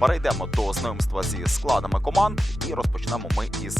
перейдемо до знайомства зі складами команд і розпочнемо ми із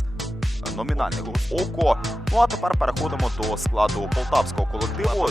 номінальних око. Ну а тепер переходимо до складу полтавського колективу.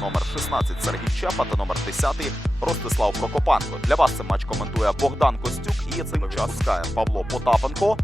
Номер 16 Сергій Чепа та номер 10 Ростислав Прокопенко. Для вас цей матч коментує Богдан Костюк і цим час Павло Потапенко.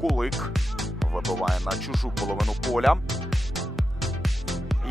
Кулик вибиває на чужу половину поля.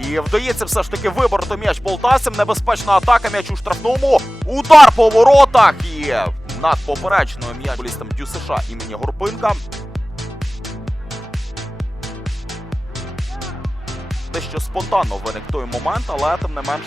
І вдається все ж таки вибороти м'яч полтавцям. Небезпечна атака, м'яч у штрафному. Удар по воротах. І над поперечною м'яч футболістам Дю США імені Горпинка. Дещо спонтанно виник той момент, але тим не менш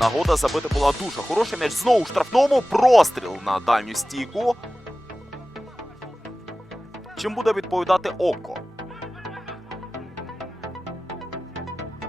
нагода забити була дуже хороша. М'яч знову штрафному. Простріл на дальню стійку. Чим буде відповідати Око?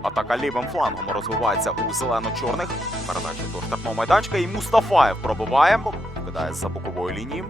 Атака лівим флангом розвивається у зелено-чорних. Передача до штрафного майданчика. І Мустафаєв пробиває. Кидає за бокової лінії.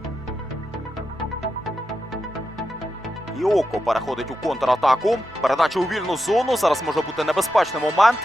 І Око переходить у контратаку. Передача у вільну зону. Зараз може бути небезпечний момент.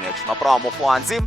М'яч на правому фланзі.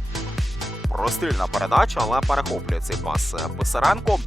Прострільна передача, але перехоплює цей пас е, Писаренко.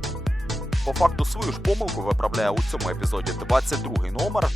По факту свою ж помилку виправляє у цьому епізоді 22-й номер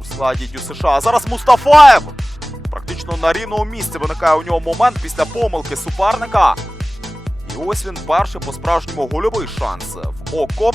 у складі Дю США. Зараз Мустафаєв! Практично на рівному місці виникає у нього момент після помилки суперника. І ось він перший по-справжньому гольовий шанс в око.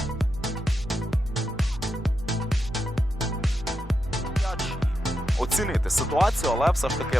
Оцінити ситуацію, але все ж таки,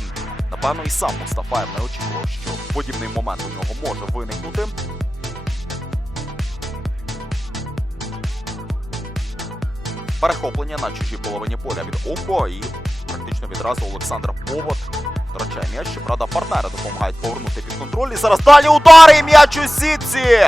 напевно, і сам Мустафаєв не очікував, що подібний момент у нього може виникнути. Перехоплення на чужій половині поля від Око і практично відразу Олександр Повод втрачає м'яч. Щоправда, партнери допомагають повернути під контроль. І зараз дальні удари і м'яч у сітці.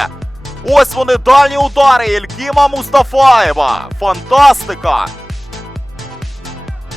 Ось вони дальні удари Ількіма Мустафаєва. Фантастика!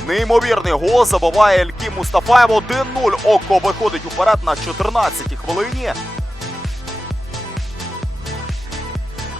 Неймовірний гол забиває Елькім Мустафаєв 1-0. Око виходить уперед на 14-й хвилині.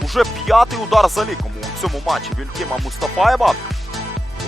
Уже п'ятий удар за ліком у цьому матчі Вількіма Мустафаєва.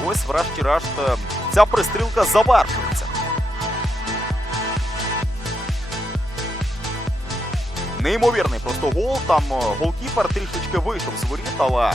Ось, врешті-решт, е, ця пристрілка завершується. Неймовірний просто гол. Там е, голкіпер трішечки вийшов з воріт, але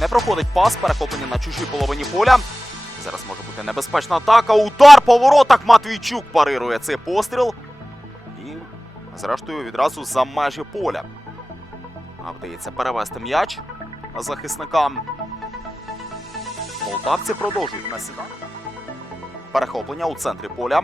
не проходить пас, перехоплення на чужій половині поля. Зараз може бути небезпечна атака. Удар по воротах. Матвійчук парирує цей постріл. І, зрештою, відразу за межі поля. А вдається перевести м'яч захисникам. Полтавці продовжують насідати. Перехоплення у центрі поля.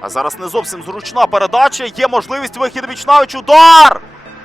А зараз не зовсім зручна передача. Є можливість вихід вічнавич. Удар!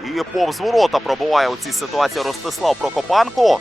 І повз ворота пробиває у цій ситуації Ростислав Прокопенко.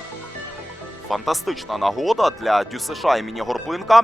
Фантастична нагода для Дюсеша імені Горпинка.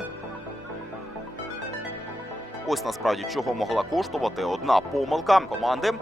Ось насправді чого могла коштувати одна помилка команди.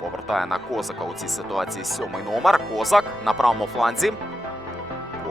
Повертає на Козака у цій ситуації сьомий номер. Козак на правому фланзі.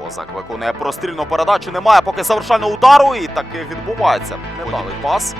Козак виконує прострільну передачу. Немає поки завершального удару. І таки відбувається. Невдалий пас.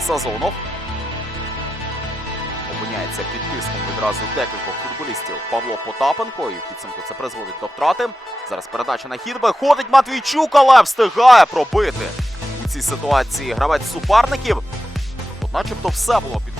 Сазонов. Опиняється під тиском відразу декількох футболістів Павло Потапенко. І в підсумку це призводить до втрати. Зараз передача на хід виходить Матвійчук, але встигає пробити у цій ситуації гравець суперників. От начебто все було під.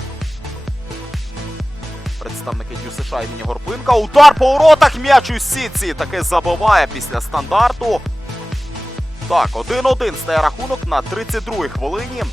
Представники Дю США імені Горпинка. Удар по воротах м'яч у сітці. Таки забиває після стандарту. Так, 1-1 стає рахунок на 32-й хвилині.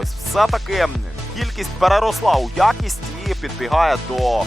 Ось все-таки кількість переросла у якість і підбігає до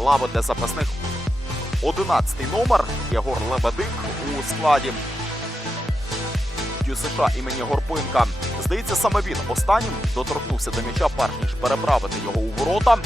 лави для запасних 11-й номер Єгор Лебедик у складі Дю США імені Горпинка. Здається, саме він останнім доторкнувся до м'яча, перш ніж переправити його у ворота.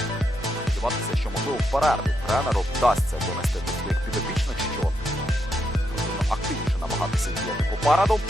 Сподіватися, що можливо в перерві тренеру вдасться донести до своїх підопічних, що потрібно активніше намагатися діяти попереду.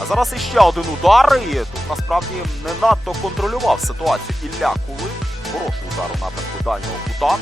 А зараз іще один удар, і тут насправді не надто контролював ситуацію Ілля Кулик. Хороший удар у напрямку дальнього кута.